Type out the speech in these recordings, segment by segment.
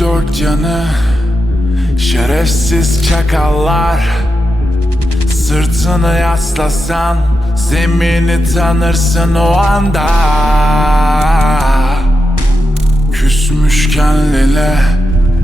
dört yanı Şerefsiz çakallar. Sırtını yaslasan Zemini tanırsın o anda. Küsmüşken lile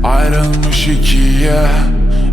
Ayrılmış ikiye.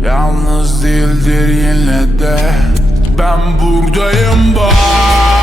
Yalnız değildir yine de. Ben buradayım bak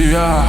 Simsiyah.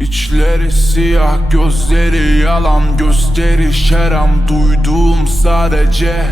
İçleri siyah gözleri yalan gösteri şeram. Duyduğum sadece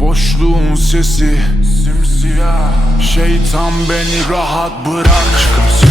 Boşluğun sesi. Simsiyah. Şeytan beni rahat bırak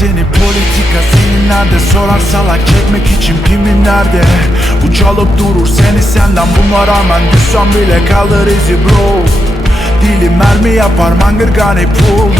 teni politika Senin nerede? Sorar salak çekmek için kimin nerede? Bu çalıp durur seni senden buna rağmen Düşsem bile kalır izi bro. Dili mermi yapar mangırgani pul.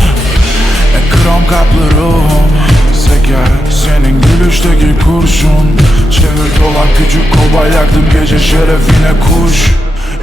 E krom kaplı ruhum Seker senin gülüşteki kurşun. Çevir dolap küçük kobay yaktım gece şerefine kuş.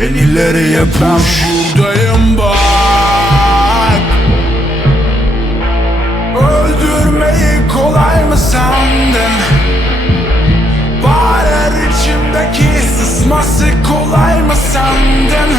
En ileriye push Ben buradayım bak sandın?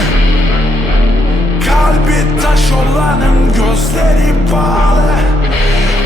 Kalbi taş olanın gözleri bağlı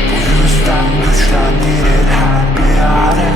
Bu yüzden güçlendirir her bir ağrı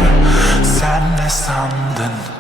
Sen ne sandın?